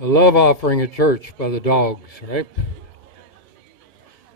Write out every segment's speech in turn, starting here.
a love offering at church by the dogs, right?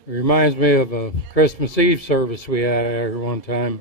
It reminds me of a Christmas Eve service we had here one time.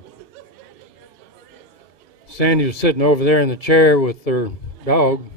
Sandy was sitting over there in the chair with her dog.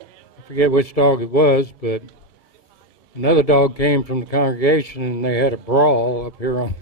I forget which dog it was, but another dog came from the congregation and they had a brawl up here on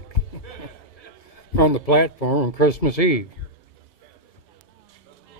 on the platform on Christmas Eve.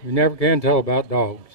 You never can tell about dogs.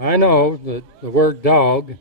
I know that the word dog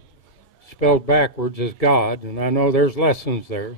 spelled backwards is God, and I know there's lessons there.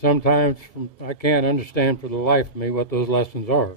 Sometimes I can't understand for the life of me what those lessons are.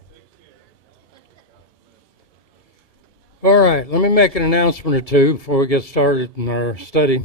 All right, let me make an announcement or two before we get started in our study.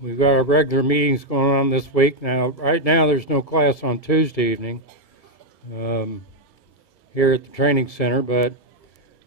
We've got our regular meetings going on this week. Now, right now, there's no class on Tuesday evening um, here at the training center, but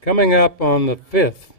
coming up on the 5th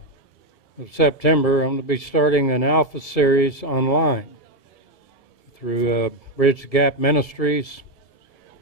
of September, I'm going to be starting an Alpha series online through uh, Bridge Gap Ministries.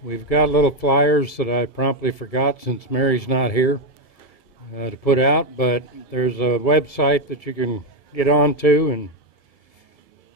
We've got little flyers that I promptly forgot since Mary's not here uh, to put out, but there's a website that you can get onto, and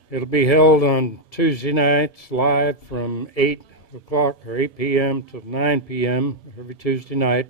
it'll be held on Tuesday nights live from 8 o'clock or 8 p.m. to 9 p.m. every Tuesday night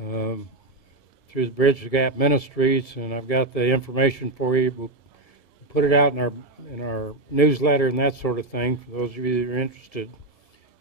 um, through the Bridge Gap Ministries, and I've got the information for you. We'll put it out in our in our newsletter and that sort of thing for those of you that are interested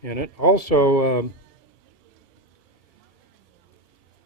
in it. Also. Um,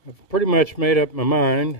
I've pretty much made up my mind.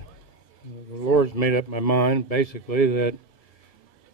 The Lord's made up my mind, basically, that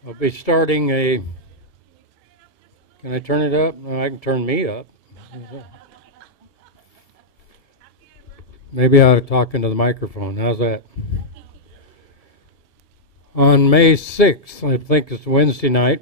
I'll be starting a. Can I turn it up? No, I can turn me up. Maybe I ought to talk into the microphone. How's that? On May 6th, I think it's Wednesday night,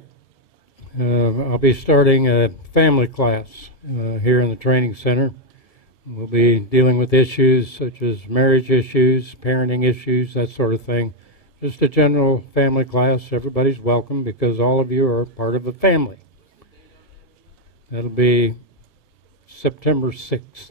uh, I'll be starting a family class uh, here in the training center. We'll be dealing with issues such as marriage issues, parenting issues, that sort of thing. Just a general family class. Everybody's welcome because all of you are part of a family. That'll be September 6th.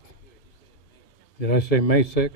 Did I say May 6th?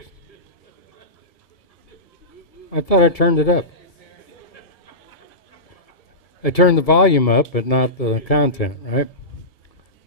I thought I turned it up. I turned the volume up, but not the content, right?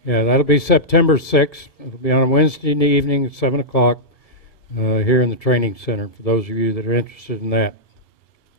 Yeah, that'll be September 6th. It'll be on a Wednesday in the evening at 7 o'clock uh, here in the training center for those of you that are interested in that.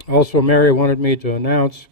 Also, Mary wanted me to announce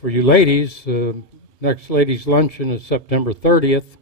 for you ladies, uh, next ladies' luncheon is September 30th.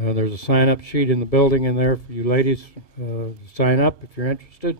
Uh, there's a sign up sheet in the building in there for you ladies uh, to sign up if you're interested.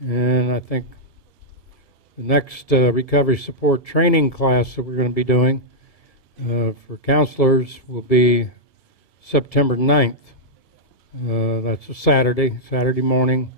And I think the next uh, recovery support training class that we're going to be doing uh, for counselors will be September 9th. Uh, that's a Saturday, Saturday morning,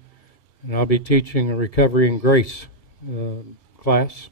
and I'll be teaching a recovery and grace uh, class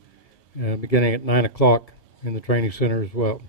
beginning at 9 o'clock in the training center as well.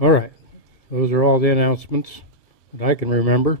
All right, those are all the announcements that I can remember.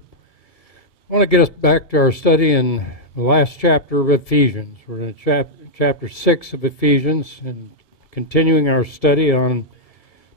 I want to get us back to our study in the last chapter of Ephesians. We're in chap- chapter 6 of Ephesians and continuing our study on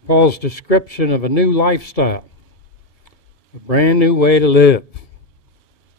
Paul's description of a new lifestyle, a brand new way to live,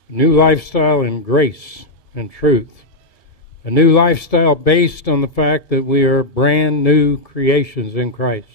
a new lifestyle in grace and truth, a new lifestyle based on the fact that we are brand new creations in Christ,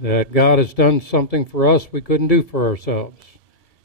that God has done something for us we couldn't do for ourselves.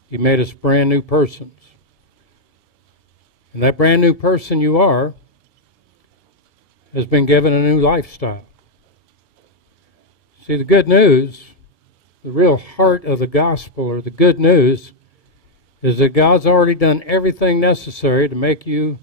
He made us brand new persons. And that brand new person you are has been given a new lifestyle. See, the good news, the real heart of the gospel or the good news, is that God's already done everything necessary to make you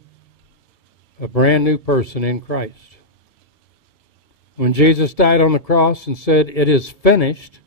a brand new person in Christ. When Jesus died on the cross and said, It is finished,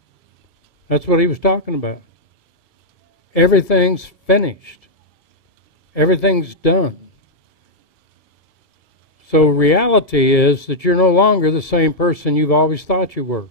that's what he was talking about. Everything's finished, everything's done. So, reality is that you're no longer the same person you've always thought you were.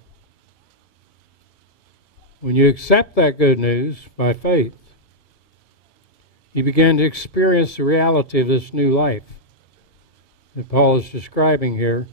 When you accept that good news by faith, you begin to experience the reality of this new life that Paul is describing here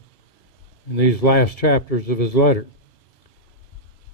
in these last chapters of his letter.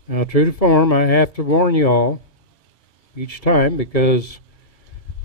Now, true to form, I have to warn you all each time because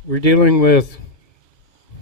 we're dealing with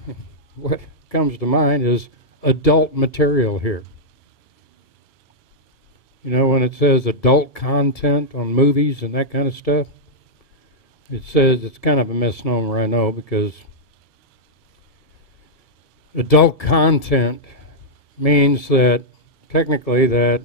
what comes to mind is adult material here. You know, when it says adult content on movies and that kind of stuff, it says it's kind of a misnomer, I know, because adult content means that technically that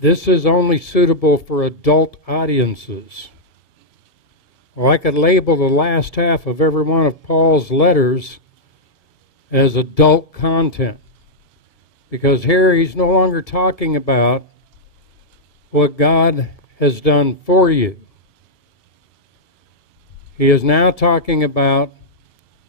this is only suitable for adult audiences. Or I could label the last half of every one of Paul's letters as adult content. Because here he's no longer talking about what God has done for you. He is now talking about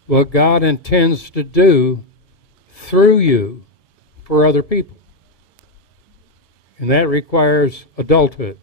what God intends to do through you for other people. And that requires adulthood.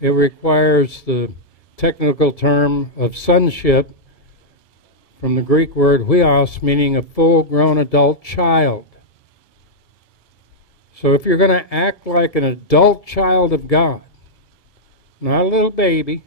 It requires the technical term of sonship from the Greek word huios, meaning a full grown adult child. So if you're going to act like an adult child of God, not a little baby,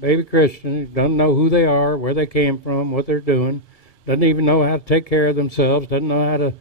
baby Christian who doesn't know who they are, where they came from, what they're doing, doesn't even know how to take care of themselves, doesn't know how to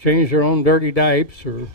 change their own dirty diapers or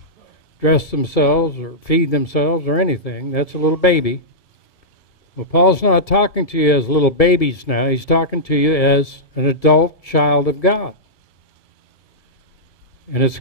dress themselves or feed themselves or anything. That's a little baby. Well, Paul's not talking to you as little babies now. He's talking to you as an adult child of God. And it's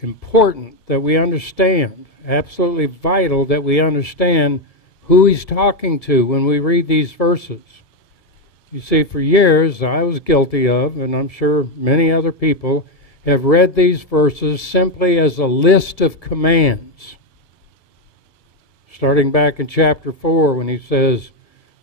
important that we understand, absolutely vital that we understand who he's talking to when we read these verses. You see, for years I was guilty of, and I'm sure many other people have read these verses simply as a list of commands. Starting back in chapter 4 when he says,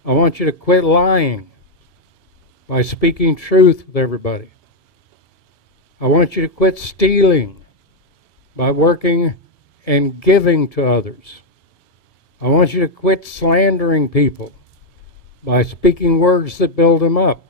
I want you to quit lying by speaking truth with everybody. I want you to quit stealing by working and giving to others. I want you to quit slandering people by speaking words that build them up.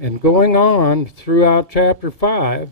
And going on throughout chapter 5,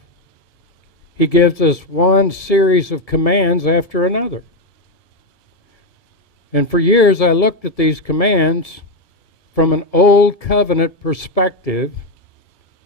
he gives us one series of commands after another. And for years I looked at these commands from an old covenant perspective,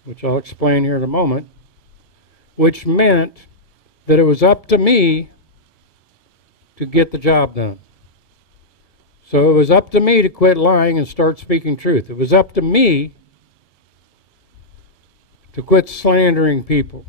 which I'll explain here in a moment, which meant that it was up to me to get the job done. So it was up to me to quit lying and start speaking truth. It was up to me to quit slandering people,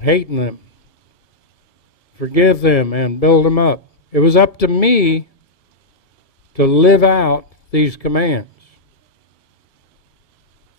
hating them, forgive them, and build them up. It was up to me to live out these commands.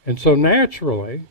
And so naturally,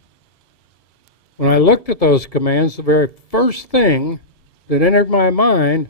when I looked at those commands, the very first thing that entered my mind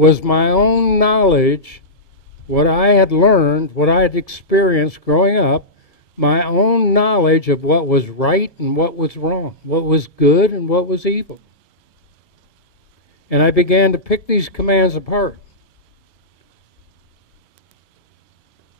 was my own knowledge, what I had learned, what I had experienced growing up, my own knowledge of what was right and what was wrong, what was good and what was evil. And I began to pick these commands apart.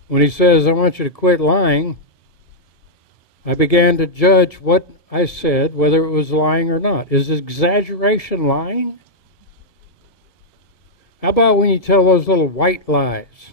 When he says, I want you to quit lying, I began to judge what I said, whether it was lying or not. Is exaggeration lying? How about when you tell those little white lies?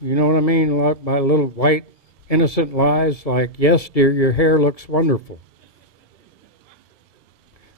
You know what I mean by little white innocent lies like, yes, dear, your hair looks wonderful.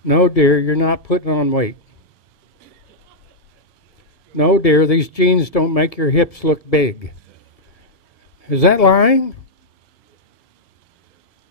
No, dear, you're not putting on weight. No, dear, these jeans don't make your hips look big. Is that lying?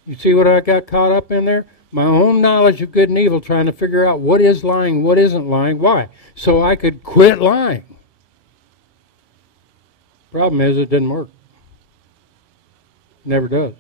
You see what I got caught up in there? My own knowledge of good and evil, trying to figure out what is lying, what isn't lying. Why? So I could quit lying. Problem is, it didn't work. Never does.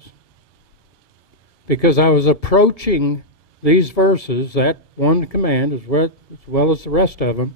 Because I was approaching these verses, that one command, as well, as well as the rest of them,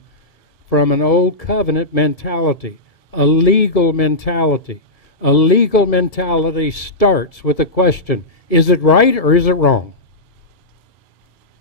from an old covenant mentality, a legal mentality. A legal mentality starts with a question is it right or is it wrong?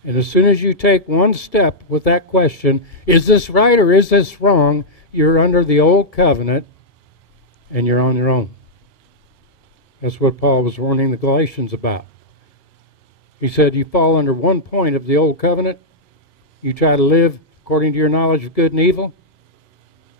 And as soon as you take one step with that question, is this right or is this wrong? You're under the old covenant and you're on your own. That's what Paul was warning the Galatians about. He said, You fall under one point of the old covenant, you try to live according to your knowledge of good and evil,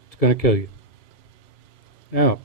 it's going to kill you. Now,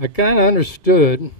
I kind of understood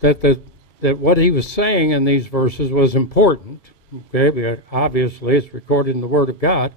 that the that what he was saying in these verses was important. Okay, obviously it's recorded in the Word of God,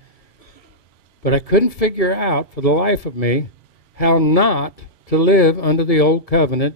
but I couldn't figure out for the life of me how not to live under the old covenant,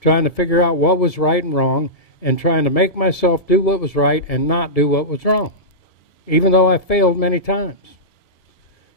trying to figure out what was right and wrong, and trying to make myself do what was right and not do what was wrong, even though I failed many times.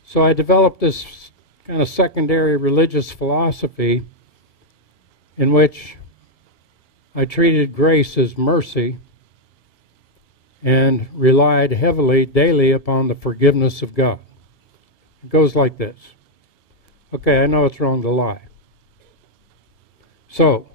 So I developed this kind of secondary religious philosophy in which I treated grace as mercy and relied heavily daily upon the forgiveness of God. It goes like this. Okay, I know it's wrong to lie. So,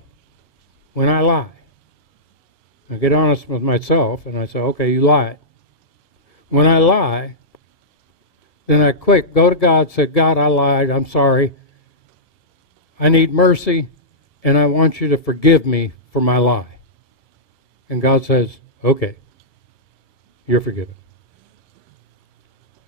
when I lie, I get honest with myself and I say, okay, you lied. When I lie, then I quick go to God, say, God, I lied. I'm sorry. I need mercy, and I want you to forgive me for my lie. And God says, okay, you're forgiven.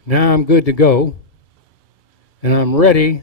Now I'm good to go, and I'm ready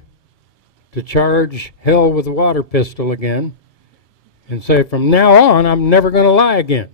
to charge hell with a water pistol again and say, from now on, I'm never going to lie again.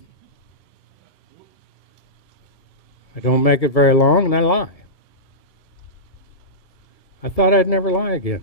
I don't make it very long, and I lie. I thought I'd never lie again.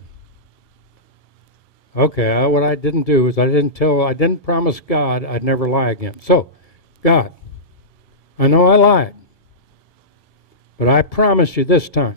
Okay, uh, what I didn't do is I didn't tell, I didn't promise God I'd never lie again. So, God, I know I lied, but I promise you this time,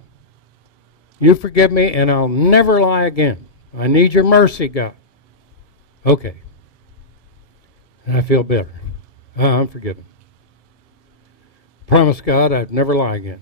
you forgive me and I'll never lie again. I need your mercy, God. Okay. And I feel better. Uh, I'm forgiven. Promise God I'd never lie again.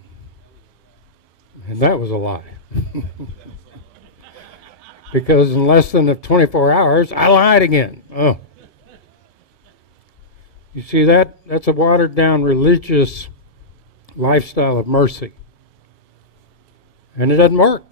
And that was a lie. because in less than 24 hours, I lied again. Oh. You see that? That's a watered down religious lifestyle of mercy. And it doesn't work.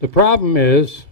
The problem is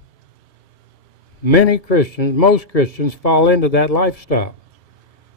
many Christians, most Christians, fall into that lifestyle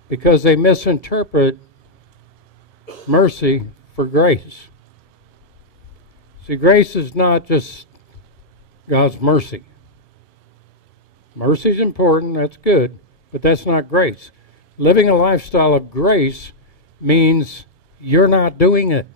because they misinterpret mercy for grace. See, grace is not just God's mercy. Mercy is important, that's good, but that's not grace. Living a lifestyle of grace means you're not doing it.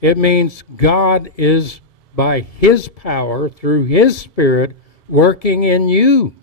It means God is, by His power, through His Spirit, working in you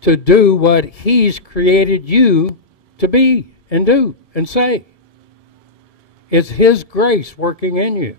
to do what He's created you to be and do and say. It's His grace working in you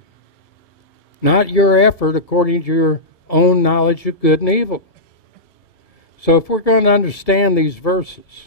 not your effort according to your own knowledge of good and evil. So, if we're going to understand these verses,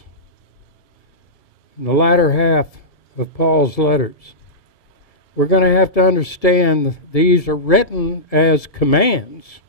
in the latter half of Paul's letters, we're going to have to understand these are written as commands,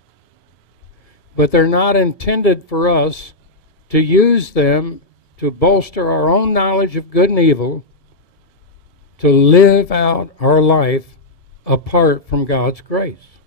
but they're not intended for us to use them to bolster our own knowledge of good and evil, to live out our life apart from God's grace.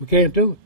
We can't do it.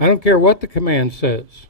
I don't care what the command says.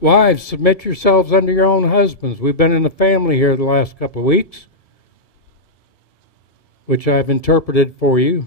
Wives, submit yourselves under your own husbands. We've been in the family here the last couple of weeks, which I've interpreted for you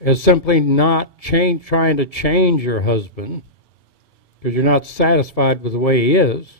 as simply not change, trying to change your husband because you're not satisfied with the way he is.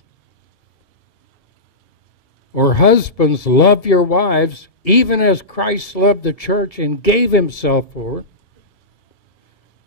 Or husbands, love your wives even as Christ loved the church and gave himself for it.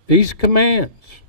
These commands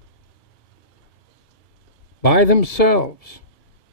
by themselves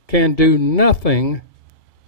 can do nothing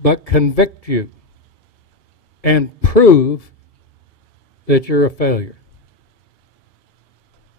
but convict you and prove that you're a failure.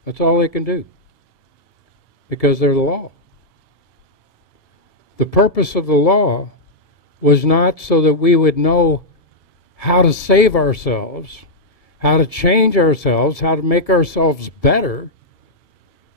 That's all they can do because they're the law. The purpose of the law was not so that we would know how to save ourselves, how to change ourselves, how to make ourselves better.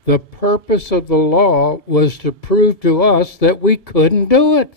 The purpose of the law was to prove to us that we couldn't do it,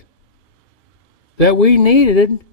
that we needed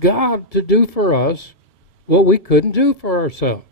God to do for us what we couldn't do for ourselves.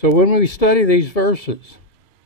So when we study these verses,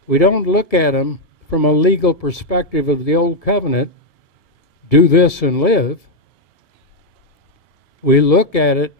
we don't look at them from a legal perspective of the Old Covenant, do this and live we look at it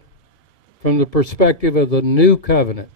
from the perspective of the new covenant,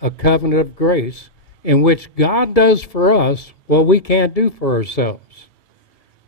a covenant of grace, in which God does for us what we can't do for ourselves.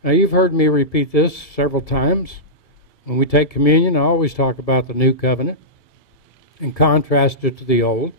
Now, you've heard me repeat this several times. When we take communion, I always talk about the new covenant and contrast it to the old.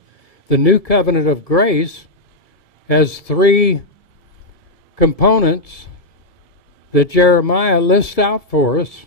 The new covenant of grace has three components that Jeremiah lists out for us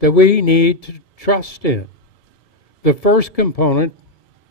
that we need to trust in. The first component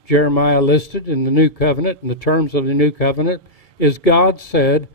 Jeremiah listed in the new covenant, in the terms of the new covenant, is God said,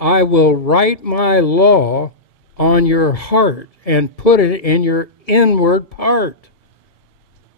I will write my law on your heart and put it in your inward part.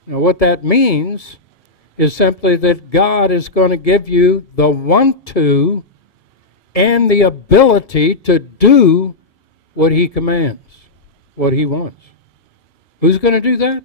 Now, what that means is simply that God is going to give you the want to and the ability to do what He commands, what He wants. Who's going to do that?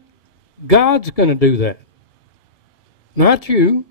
God's going to do that. Not you.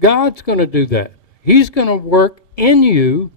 God's going to do that. He's going to work in you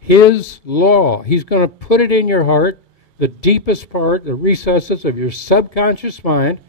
His law. He's going to put it in your heart, the deepest part, the recesses of your subconscious mind,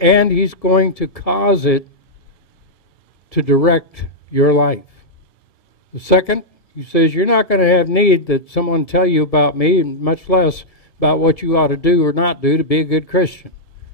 and He's going to cause it to direct your life. The second, he says, you're not going to have need that someone tell you about me, and much less about what you ought to do or not do to be a good Christian.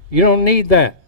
You don't need that.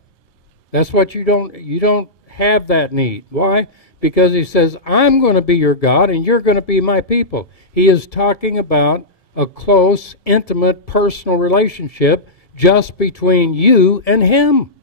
That's what you don't you don't have that need. Why? Because he says, I'm going to be your God and you're going to be my people. He is talking about a close, intimate, personal relationship just between you and him.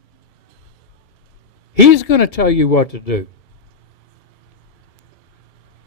He's going to tell you what to do.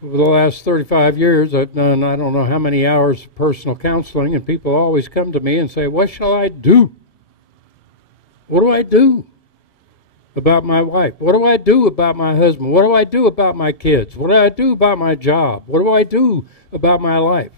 Over the last 35 years, I've done I don't know how many hours of personal counseling, and people always come to me and say, What shall I do? What do I do about my wife? What do I do about my husband? What do I do about my kids? What do I do about my job? What do I do about my life?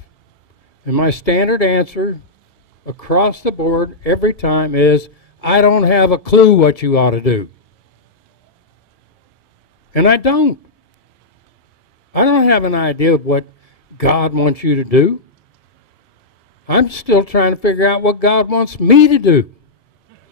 And my standard answer across the board every time is I don't have a clue what you ought to do. And I don't. I don't have an idea of what God wants you to do. I'm still trying to figure out what God wants me to do.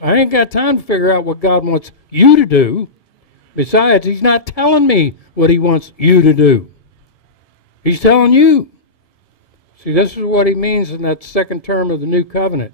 I ain't got time to figure out what God wants you to do. Besides, He's not telling me what He wants you to do. He's telling you. See, this is what He means in that second term of the new covenant.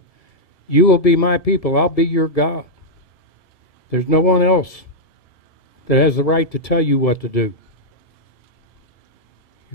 You will be my people, I'll be your God. There's no one else that has the right to tell you what to do.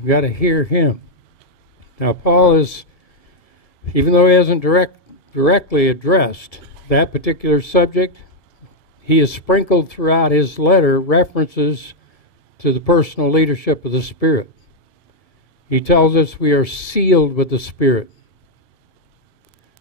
You've got to hear Him. Now, Paul is, even though he hasn't direct, directly addressed that particular subject, he has sprinkled throughout his letter references to the personal leadership of the Spirit. He tells us we are sealed with the Spirit.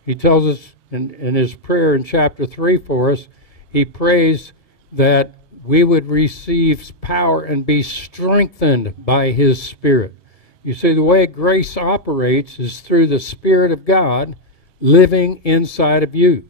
He tells us in, in his prayer in chapter 3 for us, he prays that we would receive power and be strengthened by his Spirit. You see, the way grace operates is through the Spirit of God living inside of you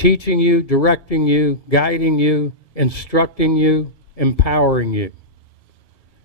teaching you, directing you, guiding you, instructing you, empowering you.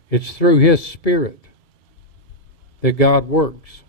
It's through His Spirit that God works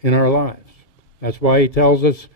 in our lives. That's why He tells us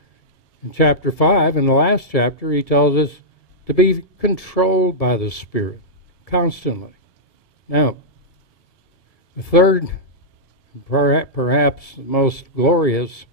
in chapter 5, in the last chapter, He tells us to be controlled by the Spirit constantly. Now, the third, perhaps the most glorious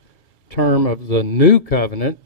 term of the new covenant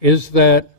is that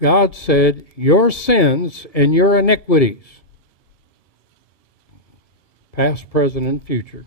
God said, Your sins and your iniquities, past, present, and future,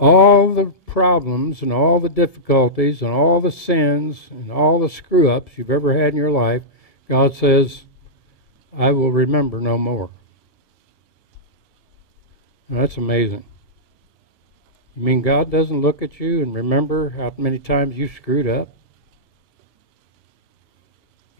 all the problems and all the difficulties and all the sins and all the screw ups you've ever had in your life, God says, I will remember no more. Now, that's amazing. You mean God doesn't look at you and remember how many times you screwed up?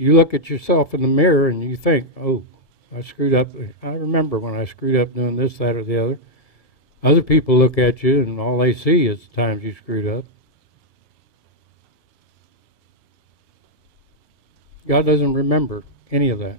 you look at yourself in the mirror and you think, oh, I screwed up. I remember when I screwed up doing this, that, or the other. Other people look at you and all they see is the times you screwed up. God doesn't remember any of that.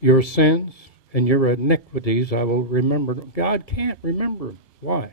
Your sins and your iniquities I will remember. God can't remember them. Why?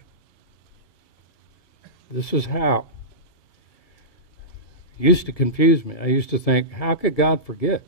This is how used to confuse me. I used to think, how could God forget?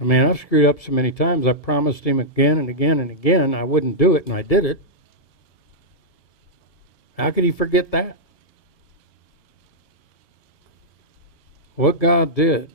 I mean, I've screwed up so many times. I promised him again and again and again I wouldn't do it, and I did it. How could he forget that? What God did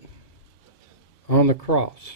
on the cross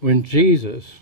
when Jesus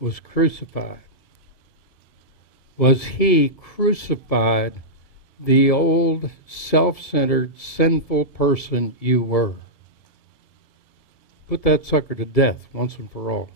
was crucified was he crucified the old self centered, sinful person you were. Put that sucker to death once and for all.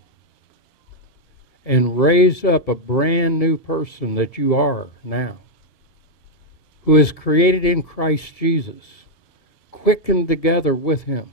And raise up a brand new person that you are now, who is created in Christ Jesus, quickened together with him,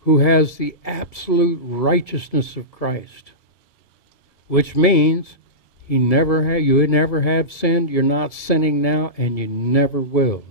who has the absolute righteousness of Christ, which means he never ha- you never have sinned, you're not sinning now, and you never will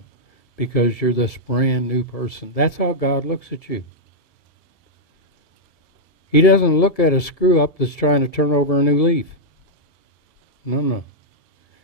because you're this brand new person. That's how God looks at you. He doesn't look at a screw up that's trying to turn over a new leaf. No, no.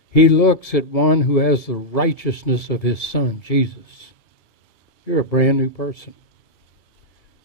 He looks at one who has the righteousness of his son, Jesus. You're a brand new person.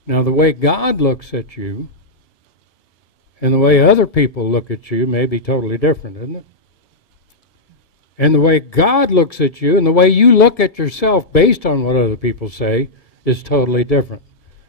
Now, the way God looks at you and the way other people look at you may be totally different, isn't it? And the way God looks at you and the way you look at yourself based on what other people say is totally different.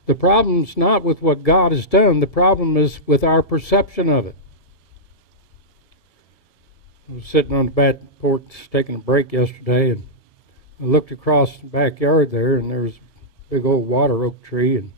The problem's not with what God has done, the problem is with our perception of it. I was sitting on the back porch taking a break yesterday and I looked across the backyard there and there was a big old water oak tree and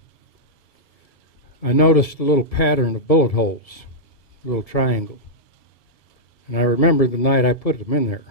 I noticed a little pattern of bullet holes, a little triangle. And I remember the night I put them in there,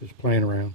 just playing around.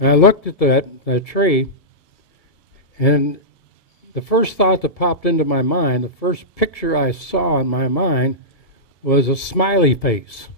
And I looked at that, that tree, and the first thought that popped into my mind, the first picture I saw in my mind, was a smiley face.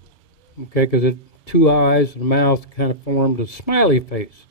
Okay, because it two eyes and a mouth kind of formed a smiley face.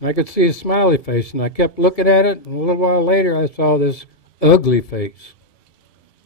And I could see a smiley face, and I kept looking at it, and a little while later I saw this ugly face,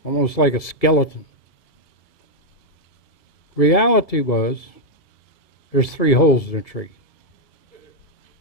almost like a skeleton. Reality was there's three holes in a tree.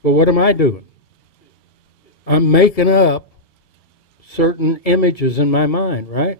But what am I doing? I'm making up certain images in my mind, right?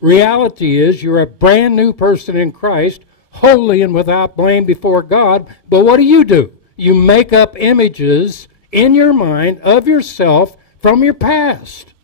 Reality is you're a brand new person in Christ, holy and without blame before God. But what do you do? you make up images in your mind of yourself from your past.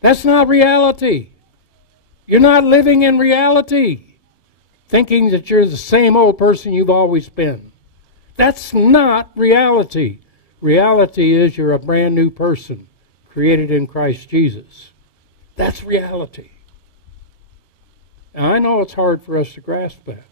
That's not reality. You're not living in reality, thinking that you're the same old person you've always been. That's not reality. Reality is you're a brand new person created in Christ Jesus. That's reality. Now, I know it's hard for us to grasp that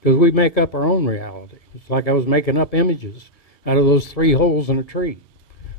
because we make up our own reality. It's like I was making up images out of those three holes in a tree.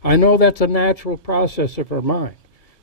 I know that's a natural process of our mind.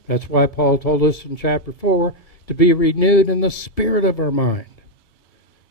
That's why Paul told us in chapter 4 to be renewed in the spirit of our mind.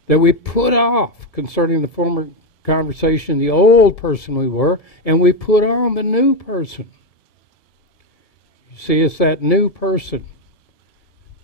That we put off concerning the former conversation the old person we were, and we put on the new person. You see, it's that new person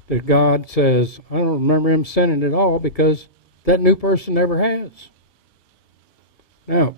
that God says, I don't remember him sending it all because that new person never has. Now,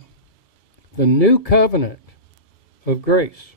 the new covenant of grace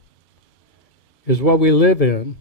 is what we live in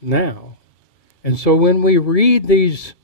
now. And so when we read these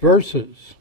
verses,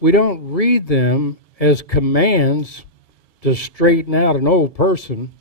we don't read them as commands to straighten out an old person.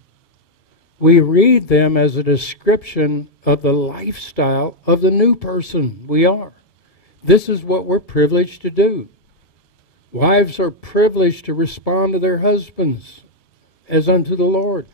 We read them as a description of the lifestyle of the new person we are. This is what we're privileged to do. Wives are privileged to respond to their husbands as unto the Lord.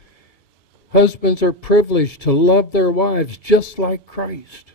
Husbands are privileged to love their wives just like Christ.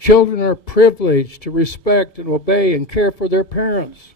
Children are privileged to respect and obey and care for their parents.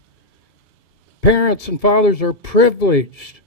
Parents and fathers are privileged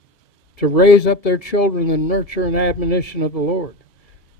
to raise up their children in the nurture and admonition of the Lord.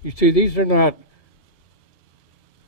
You see, these are not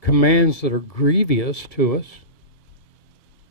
commands that are grievous to us.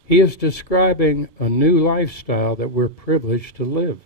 He is describing a new lifestyle that we're privileged to live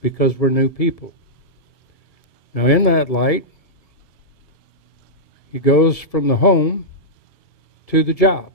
because we're new people. Now, in that light, he goes from the home to the job.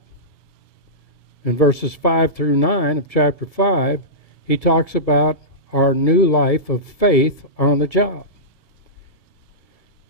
In verses 5 through 9 of chapter 5, he talks about our new life of faith on the job.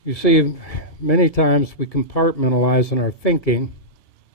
You see, many times we compartmentalize in our thinking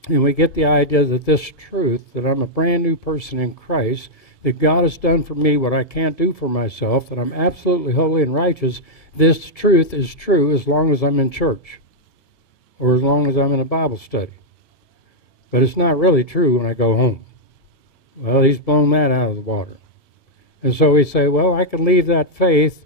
and we get the idea that this truth, that I'm a brand new person in Christ, that God has done for me what I can't do for myself, that I'm absolutely holy and righteous, this truth is true as long as I'm in church or as long as I'm in a Bible study. But it's not really true when I go home. Well, he's blown that out of the water. And so we say, well, I can leave that faith.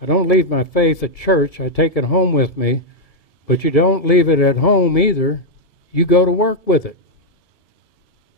I don't leave my faith at church. I take it home with me. But you don't leave it at home either. You go to work with it.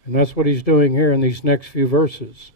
And that's what he's doing here in these next few verses.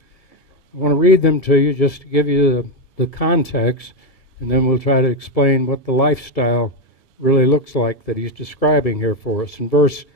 I want to read them to you just to give you the, the context, and then we'll try to explain what the lifestyle really looks like that he's describing here for us. In verse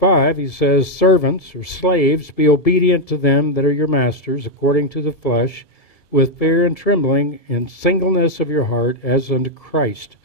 5, he says, Servants or slaves, be obedient to them that are your masters, according to the flesh, with fear and trembling, in singleness of your heart, as unto Christ.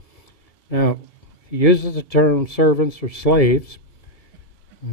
Now, he uses the term servants or slaves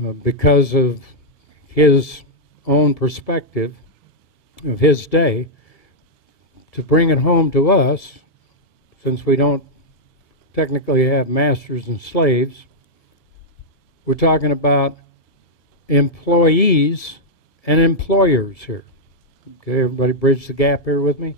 uh, because of his own perspective of his day. To bring it home to us, since we don't technically have masters and slaves, we're talking about employees and employers here. Okay, everybody bridge the gap here with me?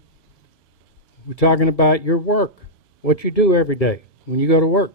We're talking about your work, what you do every day when you go to work.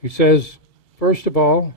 He says, first of all,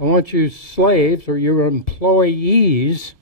I want you slaves or your employees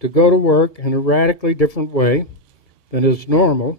to go to work in a radically different way than is normal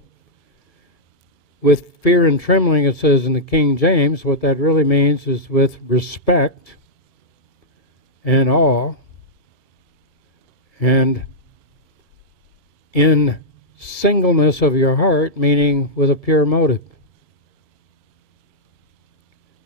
with fear and trembling, it says in the King James, what that really means is with respect and awe and in singleness of your heart, meaning with a pure motive.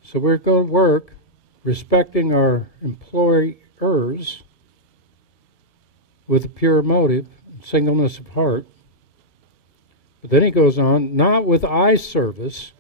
So we're going to work respecting our employers with a pure motive, singleness of heart, but then he goes on, not with eye service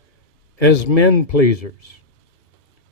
as men pleasers,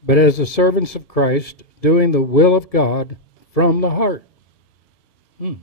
but as the servants of Christ, doing the will of God from the heart. Hmm.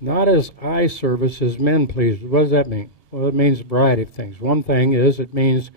Not as eye service as men pleasers. What does that mean? Well, it means a variety of things. One thing is it means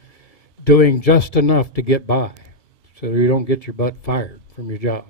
doing just enough to get by so you don't get your butt fired from your job.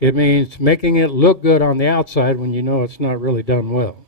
It means making it look good on the outside when you know it's not really done well.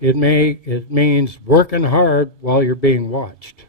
It may it means working hard while you're being watched.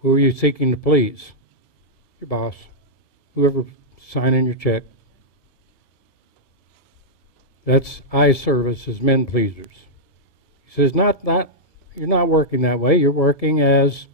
Who are you seeking to please? Your boss. Whoever signing your check. That's eye service as men pleasers. He says, not not you're not working that way. You're working as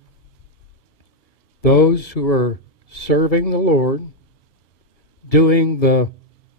those who are serving the Lord, doing the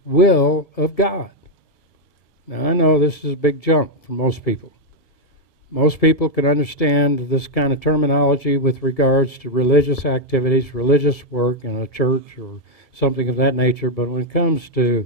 will of God. Now, I know this is a big jump for most people. Most people can understand this kind of terminology with regards to religious activities, religious work in a church or something of that nature, but when it comes to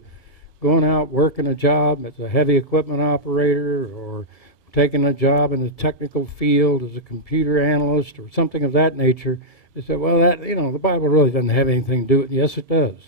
going out working a job as a heavy equipment operator or taking a job in the technical field as a computer analyst or something of that nature, they say, well, that, you know, the Bible really doesn't have anything to do with it. Yes, it does.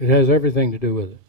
It has everything to do with it.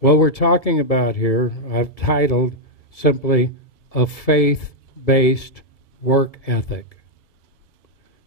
What we're talking about here, I've titled simply a faith based work ethic.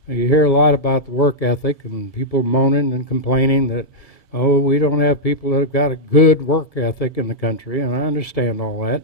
Now, you hear a lot about the work ethic and people moaning and complaining that, oh, we don't have people that have got a good work ethic in the country, and I understand all that.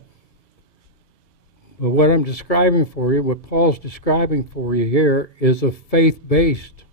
But what I'm describing for you, what Paul's describing for you here, is a faith based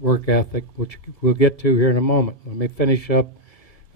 work ethic, which we'll get to here in a moment. Let me finish up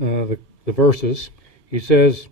uh, the the verses. He says,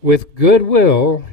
with goodwill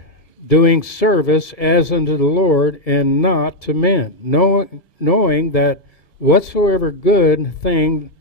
doing service as unto the Lord and not to men, knowing, knowing that whatsoever good thing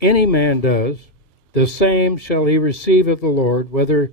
any man does, the same shall he receive of the Lord, whether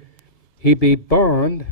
he be bond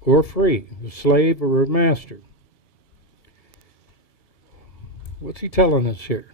or free, a slave or a master. What's he telling us here?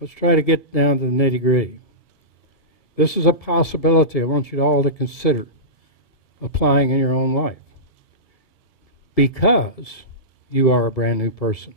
Let's try to get down to the nitty gritty. This is a possibility I want you all to consider applying in your own life. Because you are a brand new person,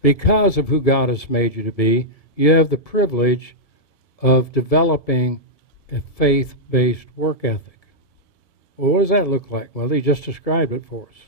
because of who God has made you to be, you have the privilege of developing a faith based work ethic. Well, what does that look like? Well, he just described it for us.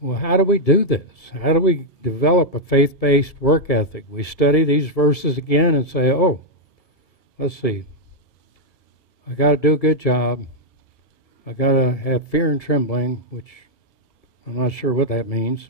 Well, how do we do this? How do we develop a faith based work ethic? We study these verses again and say, oh, let's see. I got to do a good job. I got to have fear and trembling, which I'm not sure what that means.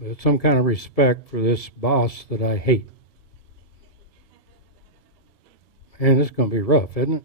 But it's some kind of respect for this boss that I hate. And it's going to be rough, isn't it?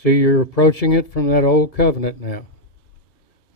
See, you're approaching it from that old covenant now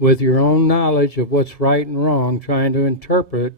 with your own knowledge of what's right and wrong, trying to interpret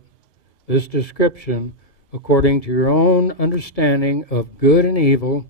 this description according to your own understanding of good and evil,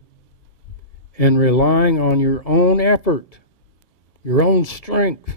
and relying on your own effort, your own strength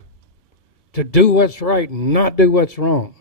to do what's right and not do what's wrong,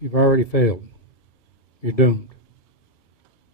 you've already failed. You're doomed.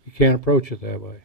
You can't approach it that way.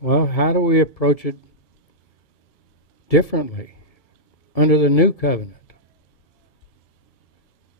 Well, how do we approach it differently? under the new covenant.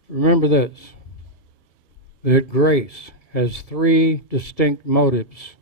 Remember this that grace has three distinct motives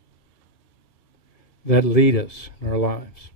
that lead us in our lives.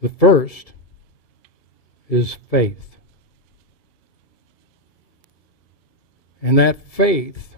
The first is faith. And that faith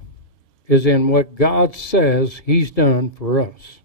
is in what God says He's done for us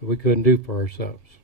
that we couldn't do for ourselves.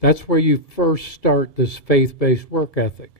That's where you first start this faith-based work ethic.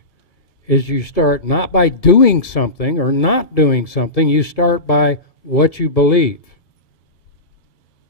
Is you start not by doing something or not doing something, you start by what you believe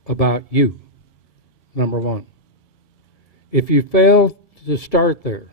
about you. Number 1. If you fail to start there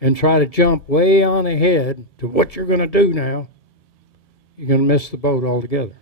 and try to jump way on ahead to what you're going to do now, you're going to miss the boat altogether.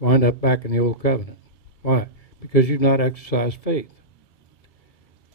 Wind up back in the old covenant. Why? Because you've not exercised faith.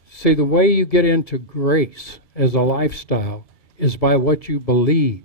See, the way you get into grace as a lifestyle is by what you believe,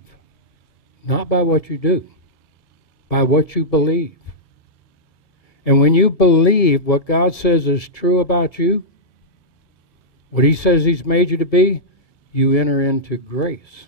not by what you do, by what you believe. And when you believe what God says is true about you, what He says He's made you to be, you enter into grace.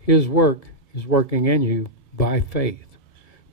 His work is working in you by faith.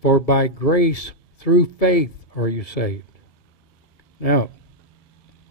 For by grace through faith are you saved. Now,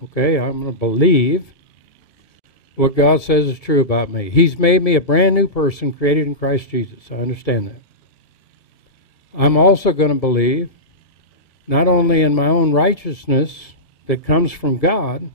Okay, I'm going to believe what God says is true about me. He's made me a brand new person created in Christ Jesus. I understand that. I'm also going to believe not only in my own righteousness that comes from God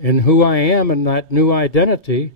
and who I am and that new identity,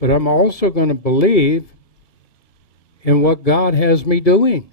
but I'm also going to believe in what God has me doing,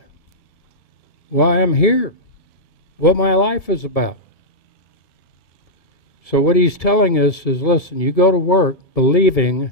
why I'm here, what my life is about. So, what he's telling us is listen, you go to work believing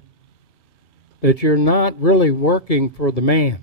that you're not really working for the man,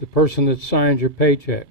the person that signs your paycheck.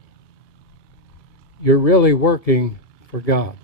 You're really working for God.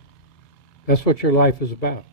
That's what your life is about.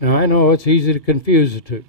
Now, I know it's easy to confuse the two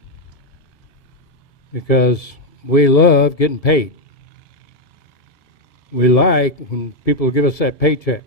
because we love getting paid. We like when people give us that paycheck.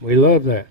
We love that.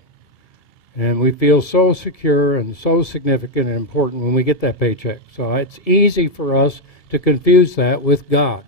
And we feel so secure and so significant and important when we get that paycheck. So it's easy for us to confuse that with God.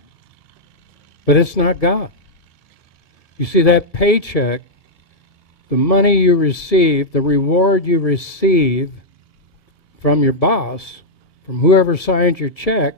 But it's not God. You see, that paycheck, the money you receive, the reward you receive from your boss, from whoever signs your check,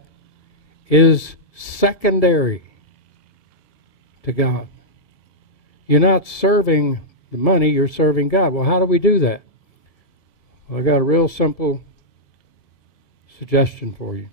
is secondary to God. You're not serving the money, you're serving God. Well, how do we do that? Well, I got a real simple suggestion for you.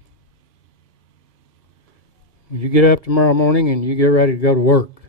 When you get up tomorrow morning and you get ready to go to work,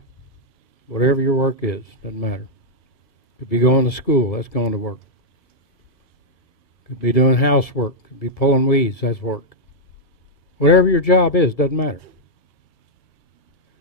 whatever your work is, doesn't matter. Could be going to school, that's going to work. Could be doing housework, could be pulling weeds, that's work. Whatever your job is, doesn't matter.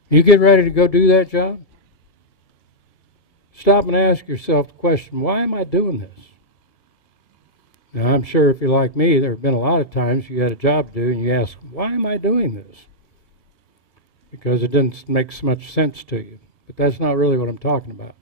You get ready to go do that job? Stop and ask yourself the question why am I doing this? Now, I'm sure if you're like me, there have been a lot of times you had a job to do and you ask, why am I doing this? Because it didn't make so much sense to you. But that's not really what I'm talking about.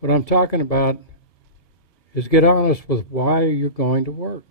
What I'm talking about is get honest with why you're going to work.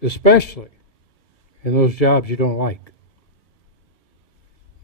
Especially in those jobs you don't like.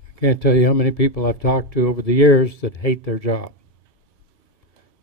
I can't tell you how many people I've talked to over the years that hate their job.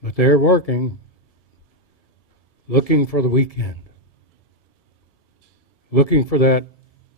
But they're working looking for the weekend, looking for that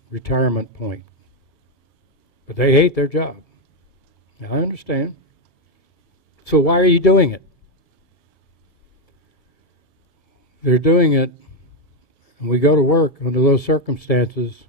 retirement point. But they hate their job. Now, I understand. So why are you doing it? They're doing it, and we go to work under those circumstances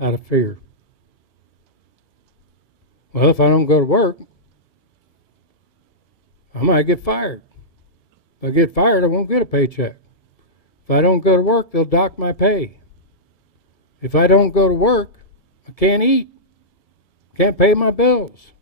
out of fear. Well, if I don't go to work, I might get fired. If I get fired, I won't get a paycheck. If I don't go to work, they'll dock my pay. If I don't go to work, I can't eat, can't pay my bills.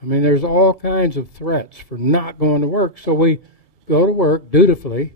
I mean, there's all kinds of threats for not going to work, so we go to work dutifully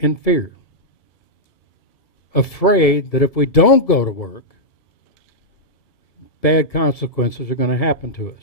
in fear. Afraid that if we don't go to work, bad consequences are going to happen to us.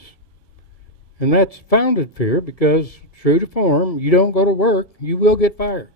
And that's founded fear because, true to form, you don't go to work, you will get fired.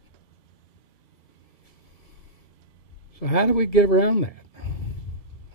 So, how do we get around that?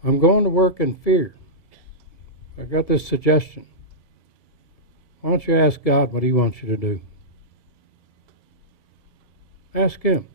I'm going to work in fear. I've got this suggestion. Why don't you ask God what He wants you to do? Ask Him.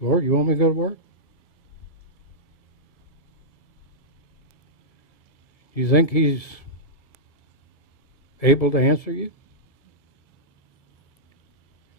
Lord, you want me to go to work? Do you think He's able to answer you?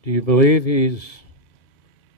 Do you believe He's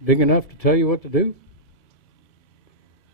big enough to tell you what to do?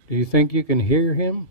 Do you think you can hear Him?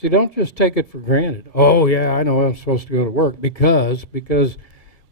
See, don't just take it for granted. Oh, yeah, I know I'm supposed to go to work because because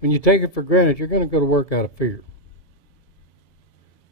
when you take it for granted, you're going to go to work out of fear.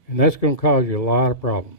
And that's going to cause you a lot of problems.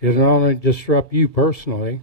It'll not only disrupt you personally,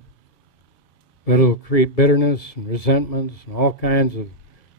but it'll create bitterness and resentments and all kinds of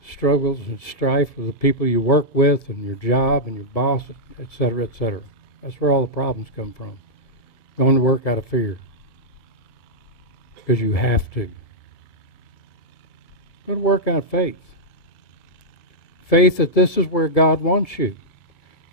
struggles and strife with the people you work with and your job and your boss, et cetera, et cetera. That's where all the problems come from. Going to work out of fear. Because you have to. Go to work out of faith. Faith that this is where God wants you.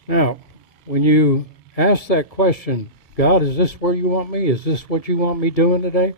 Now, when you ask that question, God, is this where you want me? Is this what you want me doing today?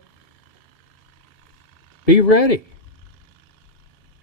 Be ready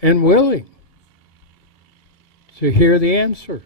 and willing to hear the answer.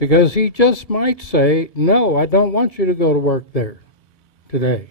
Because he just might say, No, I don't want you to go to work there today.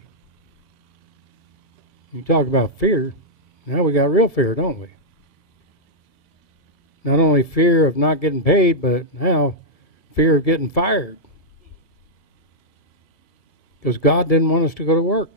You talk about fear. Now we got real fear, don't we? Not only fear of not getting paid, but now fear of getting fired. Because God didn't want us to go to work.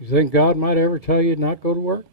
You think God might ever tell you not go to work?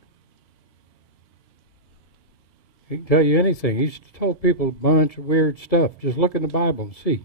He can tell you anything. He's told people a bunch of weird stuff. Just look in the Bible and see.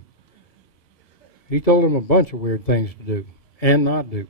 He told them a bunch of weird things to do and not do.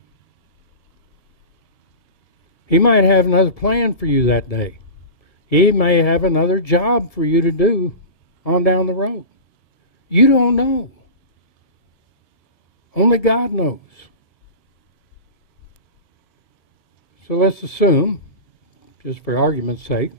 He might have another plan for you that day. He may have another job for you to do on down the road. You don't know. Only God knows. So let's assume, just for argument's sake,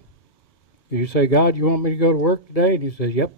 you say, God, you want me to go to work today? And he says, Yep.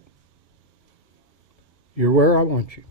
You're where I want you.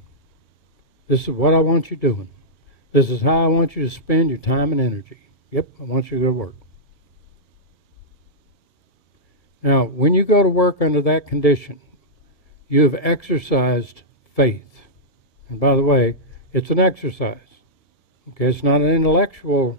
This is what I want you doing. This is how I want you to spend your time and energy. Yep, I want you to go to work. Now, when you go to work under that condition, you have exercised faith. And by the way, it's an exercise. Okay, it's not an intellectual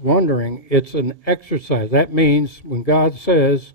wondering, it's an exercise. That means when God says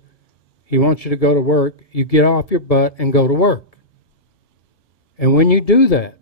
He wants you to go to work, you get off your butt and go to work. And when you do that,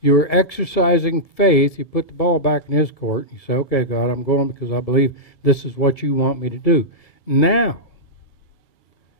you're exercising faith. You put the ball back in His court. And You say, okay, God, I'm going because I believe this is what you want me to do. Now,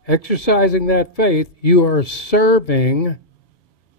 exercising that faith, you are serving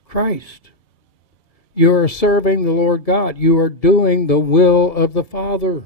Christ. You are serving the Lord God. You are doing the will of the Father.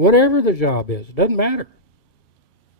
Whatever the job is, it doesn't matter.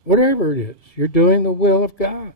Whatever it is, you're doing the will of God.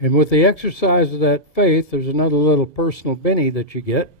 And with the exercise of that faith, there's another little personal benny that you get,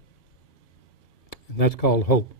and that's called hope.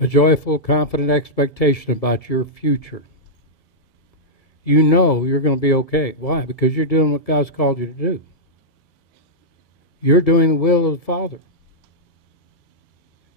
A joyful, confident expectation about your future. you know you're going to be okay. Why? Because you're doing what God's called you to do. You're doing the will of the Father.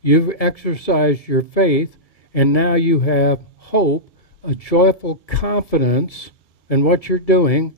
You've exercised your faith, and now you have hope, a joyful confidence in what you're doing,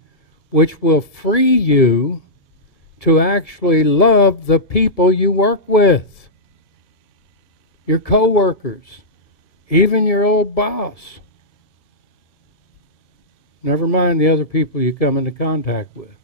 which will free you to actually love the people you work with, your coworkers, even your old boss. Never mind the other people you come into contact with.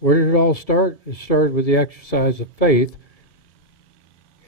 Where did it all start? It started with the exercise of faith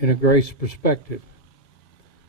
in a grace perspective.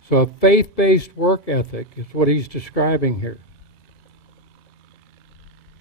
So, a faith based work ethic is what he's describing here.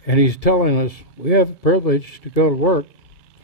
And he's telling us we have the privilege to go to work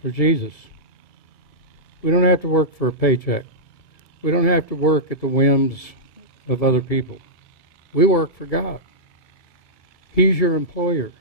for Jesus. We don't have to work for a paycheck. We don't have to work at the whims of other people. We work for God. He's your employer.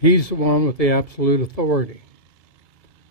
He's the one with the absolute authority.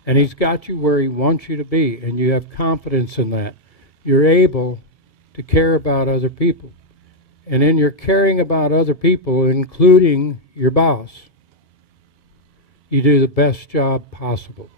And He's got you where He wants you to be, and you have confidence in that. You're able to care about other people. And in your caring about other people, including your boss, you do the best job possible.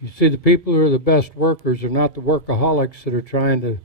You see, the people who are the best workers are not the workaholics that are trying to,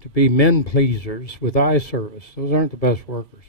to be men pleasers with eye service. Those aren't the best workers.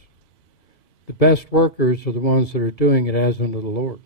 The best workers are the ones that are doing it as unto the Lord.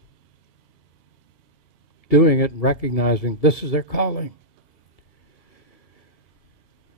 Doing it and recognizing this is their calling.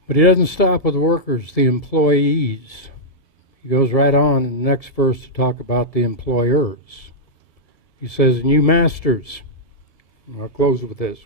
But he doesn't stop with the workers, the employees. He goes right on in the next verse to talk about the employers. He says, And you masters, I'll close with this.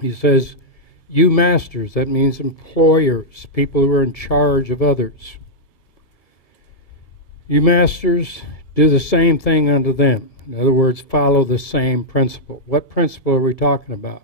He says, You masters, that means employers, people who are in charge of others. You masters, do the same thing unto them. In other words, follow the same principle. What principle are we talking about?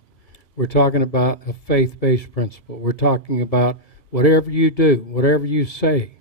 We're talking about a faith based principle. We're talking about whatever you do, whatever you say,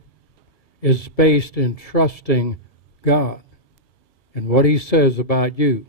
is based in trusting God and what He says about you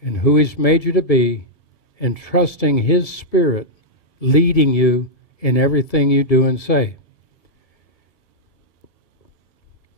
and who He's made you to be, and trusting His Spirit leading you in everything you do and say.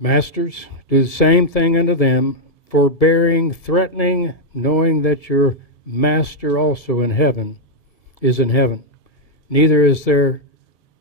Masters, do the same thing unto them, forbearing, threatening, knowing that your master also in heaven is in heaven. Neither is there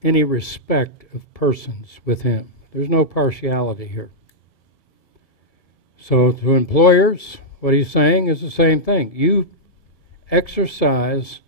any respect of persons with him. There's no partiality here. So, to employers, what he's saying is the same thing. You exercise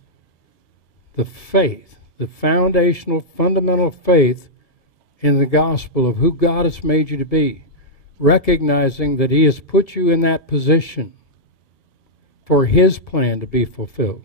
the faith, the foundational, fundamental faith in the gospel of who God has made you to be, recognizing that He has put you in that position for His plan to be fulfilled.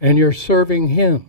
And you're serving Him.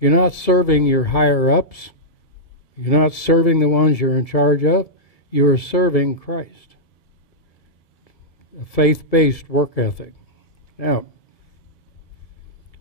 You're not serving your higher ups. You're not serving the ones you're in charge of. You are serving Christ. A faith based work ethic. Now,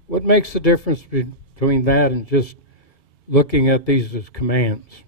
what makes the difference between that and just looking at these as commands?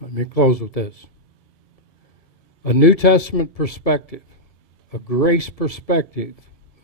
Let me close with this. A New Testament perspective a grace perspective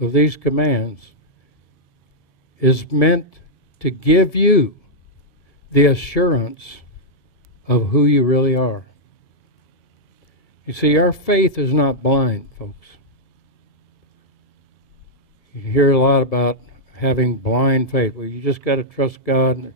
of these commands is meant to give you the assurance of who you really are. You see, our faith is not blind, folks. You hear a lot about having blind faith. Well, you just got to trust God,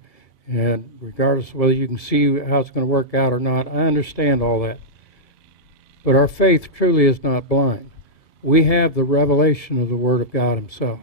and, regardless of whether you can see how it's going to work out or not, I understand all that. But our faith truly is not blind we have the revelation of the Word of God Himself.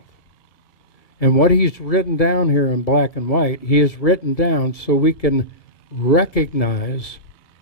And what He's written down here in black and white, He has written down so we can recognize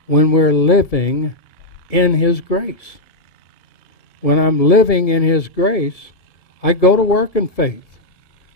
when we're living in His grace. When I'm living in His grace, I go to work in faith.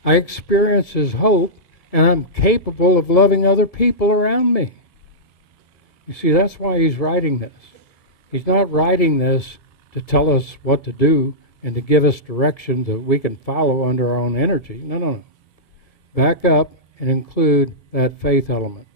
I experience His hope, and I'm capable of loving other people around me. You see, that's why He's writing this. He's not writing this to tell us what to do and to give us direction that we can follow under our own energy. No, no, no. Back up and include that faith element.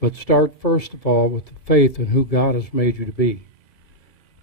But start first of all with the faith in who God has made you to be.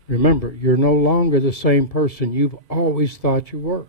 Remember, you're no longer the same person you've always thought you were.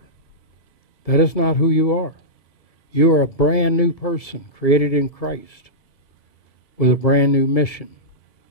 That is not who you are. You are a brand new person created in Christ with a brand new mission,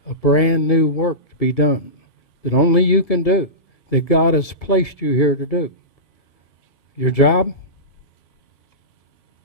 a brand new work to be done that only you can do, that God has placed you here to do. Your job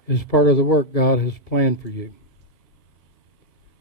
is part of the work God has planned for you.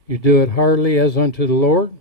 You do it heartily as unto the Lord,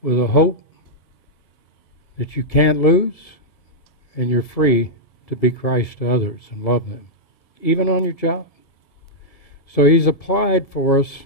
with a hope that you can't lose, and you're free to be Christ to others and love them, even on your job. So he's applied for us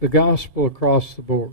the gospel across the board.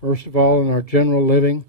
First of all, in our general living,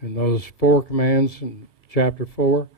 in those four commands in chapter 4,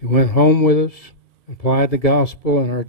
he went home with us, applied the gospel in our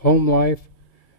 home life.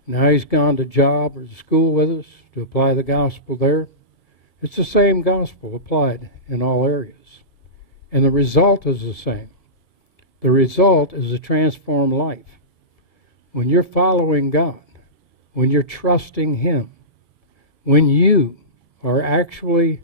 Now he's gone to job or to school with us to apply the gospel there. It's the same gospel applied in all areas. And the result is the same. The result is a transformed life. When you're following God, when you're trusting Him, when you are actually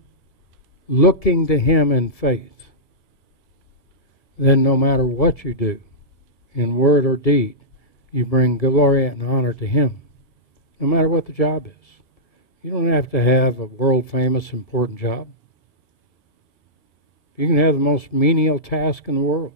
looking to Him in faith, then no matter what you do, in word or deed, you bring glory and honor to Him, no matter what the job is. You don't have to have a world famous important job. You can have the most menial task in the world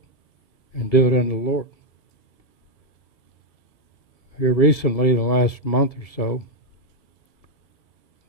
and do it unto the Lord. Here recently, the last month or so,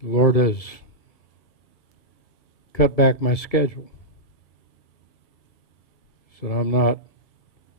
the Lord has cut back my schedule so I'm not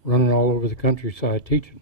running all over the countryside teaching.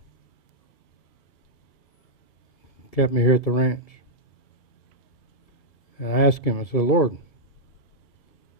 Kept me here at the ranch. And I asked him, I said, Lord,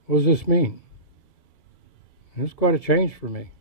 what does this mean? And it's quite a change for me.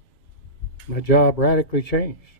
My job radically changed.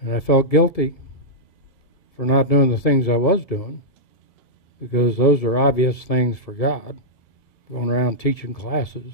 And I felt guilty for not doing the things I was doing because those are obvious things for God, going around teaching classes.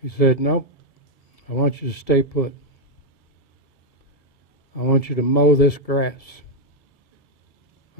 He said, Nope, I want you to stay put. I want you to mow this grass.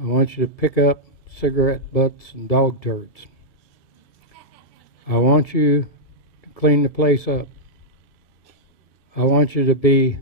I want you to pick up cigarette butts and dog turds. I want you to clean the place up. I want you to be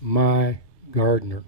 my gardener.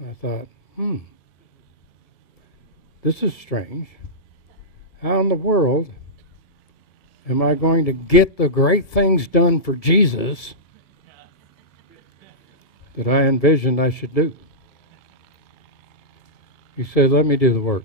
I thought, hmm, this is strange. How in the world am I going to get the great things done for Jesus that I envisioned I should do? He said, Let me do the work.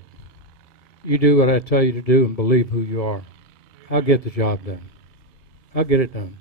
You do what I tell you to do and believe who you are. I'll get the job done. I'll get it done.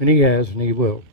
And he has, and he will.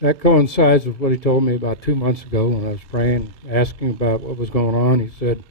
That coincides with what he told me about two months ago when I was praying, asking about what was going on. He said,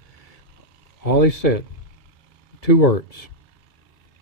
all he said, two words.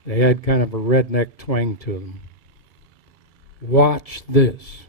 They had kind of a redneck twang to them. Watch this.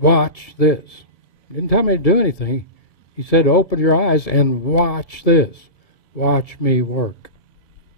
Watch this. He didn't tell me to do anything. He said, open your eyes and watch this. Watch me work.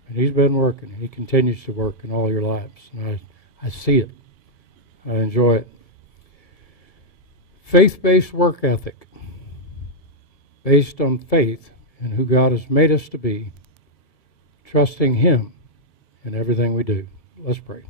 And he's been working. He continues to work in all your lives. And I, I see it. I enjoy it. Faith based work ethic, based on faith in who God has made us to be, trusting Him in everything we do. Let's pray.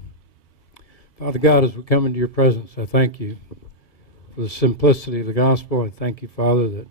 Father God, as we come into your presence, I thank you for the simplicity of the gospel. I thank you, Father, that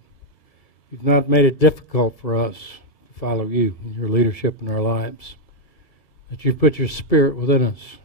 you've not made it difficult for us to follow you and your leadership in our lives, that you've put your spirit within us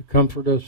to comfort us,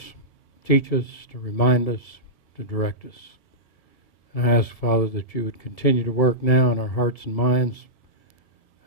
teach us, to remind us, to direct us. And I ask, Father, that you would continue to work now in our hearts and minds.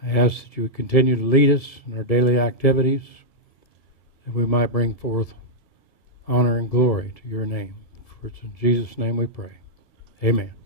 I ask that you would continue to lead us in our daily activities, that we might bring forth honor and glory to your name. For it's in Jesus' name we pray. Amen.